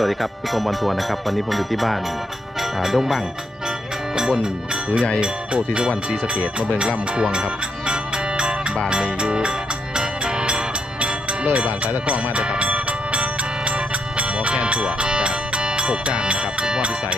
สวัสดีครับพี่คมบอลทัวร์นะครับวันนี้ผมอยู่ที่บ้านอ่าดงบังตำบลหือใหญ่โพธิสวรรณศรีสะเกดมาเบิงล่ำควงครับบ้านนี้อยู่เลยบ้านสายตะข้องมากเลยครับหมอแคนถั่วจากโขกจานนะครับทุกว่าพิสัย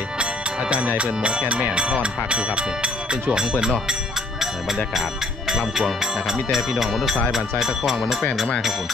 อาจารย์ใหญ่เป็นหมอแคนแม่นทอนพักอยู่ครับนี่เป็นช่วงของเพิ่นเนาะบรรยากาศล่ำควงนะครับมีแต่พี่น้องวันนู้นซ้ายบ้านซ้ายตะข้องวันน้องแป้นกันมากครับผม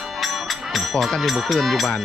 ผมพอกันอยู่บุคืนอยู่บ้าน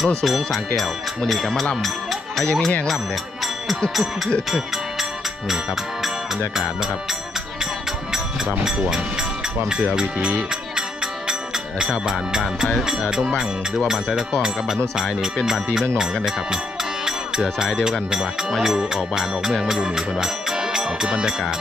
โน้นสูงสางแก้วมือนี้กับมาล่ำไอ้ยังไม่แห้งล่ำเลยนี่ครับบรรยากาศนะครับรำควงความเสือวิถีชาวบ้านบ้านซ้ายเอ่องบังหรือว่าบ้านซ้ายตะข้องกับบ้านโน้นซ้ายนี่เป็นบ้านทีเมืองหนองกันเลยครับเสือซ้ายเดียวกันเพิ่อนว่ามาอยู่ออกบ้านออกเมืองมาอยู่หนีเพิ่อนว่านี่คือบรรยากาศ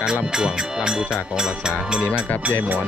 การลำควงลำบูชาของรักษามือนี้มากครับยายหมอน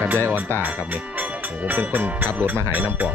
กับยายออนตาครับนี่ ผมเป็นคนขับรถมาหายน้ำปอง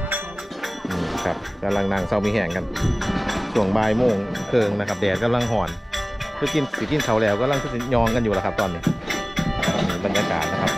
ครับกำลังนั่งเศร้ามีแห่งกันช่วงบ่ายโมงเคิงนะครับแดดกำลังห่อนคือกินสิกินเขาแล้วก็กำลังคือยองกันอยู่แหละครับ ตอนนี้บรรยากาศนะครับ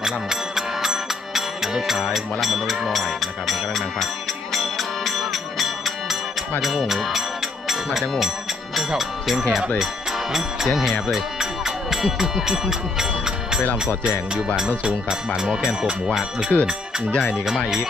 มาล่ำมันลูกชายมาล่ำมันลูกน้อยนะครับมันกำลังนั่งพัก มาจะงงมาจะงงไม่เข้า เสียงแหบเลย ฮะ เสียงแหบเลย ไปลำสอดแจงอยู่บ้านโน้นสูงครับบ้านหมอแกนกบหมู่วาดเมื่อคืนหนึ่งย่ายนี่ก็มาอีก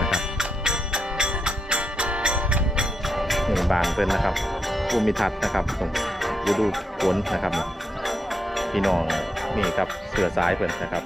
นะครับนี่บ้านเป็นนะครับภูมิทัศน์นะครับตรงฤดูฝนนะครับนี่พี่น้องนี่ครับเสือสายเพิ่นนะครับ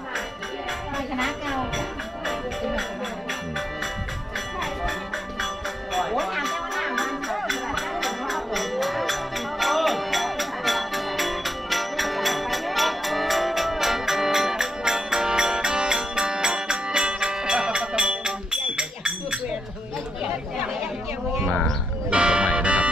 าลงใหม่นะครับ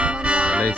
เลย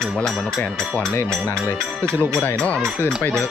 หนูมาลำมันน้องแปนกับก่อนเลยหมองนางเลยคือจะลุกมาได้เนาะมันตื่นไปเด้อ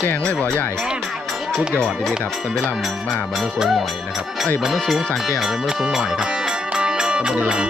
แจ้งเลยบ่ใหญ่พุดยอดดีครับเป็นไปลำมาบรรทุสูงหน่อยนะครับไอ้บรรทุสูงสางแก้วเป็นบรรทุสูงหน่อยครับตำบลในลำ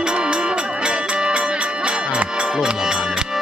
อ้าวล่มเราผ่านเลย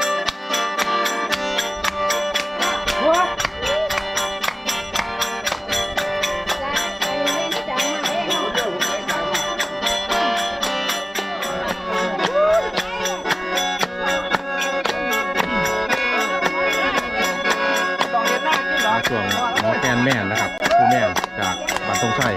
ครับคือแม่นจากบ้านทงชัย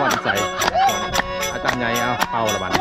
วันใสอาจารย์ใหญ่เอาเป่าละบันเ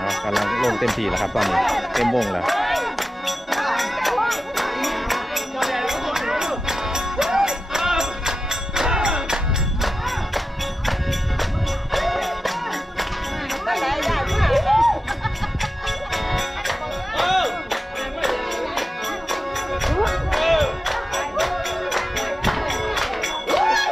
อากำลังลงเต็มที่แล้วครับตอนนี้ เต็มวงแล้ว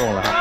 ล了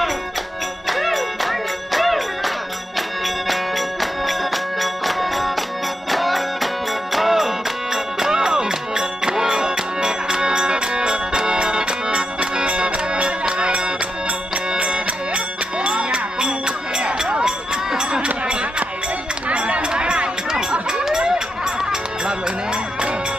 ไปเล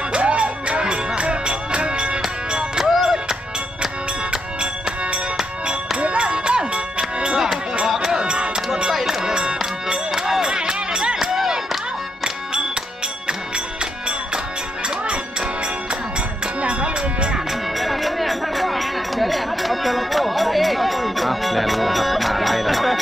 แนนรู้ครับมาไล่นะครับ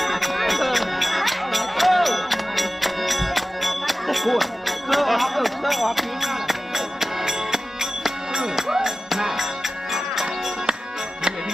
พูดเออร์ออฟเออร์ออฟพีค่ะ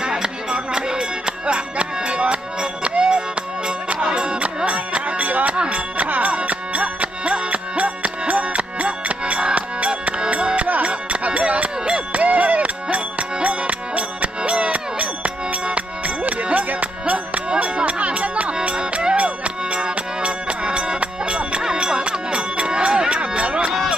ได้ทีออฟน้อยได้ทีออฟ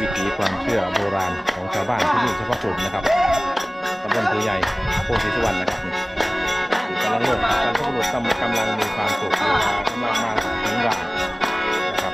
วิถีความเชื่อโบราณของชาวบ้านที่นี่เฉพาะกลุ่มนะครับตำบลภูใหญ่โพธิสุวรรณนะครับนี่กำลังโลงกำลังรุษกำกำลังมีความสุขกำลังมาถึงหลางนะครับ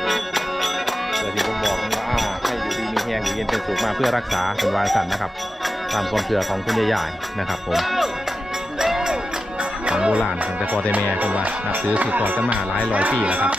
เดี๋ยวที่ผมบอกว่าให้อยู่ดีมีแหงอยู่เย็นเป็นสุขมาเพื่อรักษาเป็นวารสันนะครับ ตามความเชื่อของคุณญ่ๆนะครับผมของโบราณของแต่พอแต่แม่คนว่านับถือสืบต่อกันมาหลายร้อยปีแล้วครับ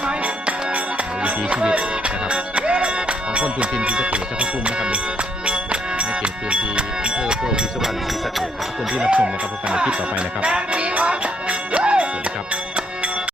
คุณจินทีสะเกษเฉพาะกลุ่มนะครับนี่ในเขตพื้นที่อำเภอโพธิสวรรณศรีสะเกดขอบคุณที่รับชมนะครับพบกันในคลิปต่อไปนะครับ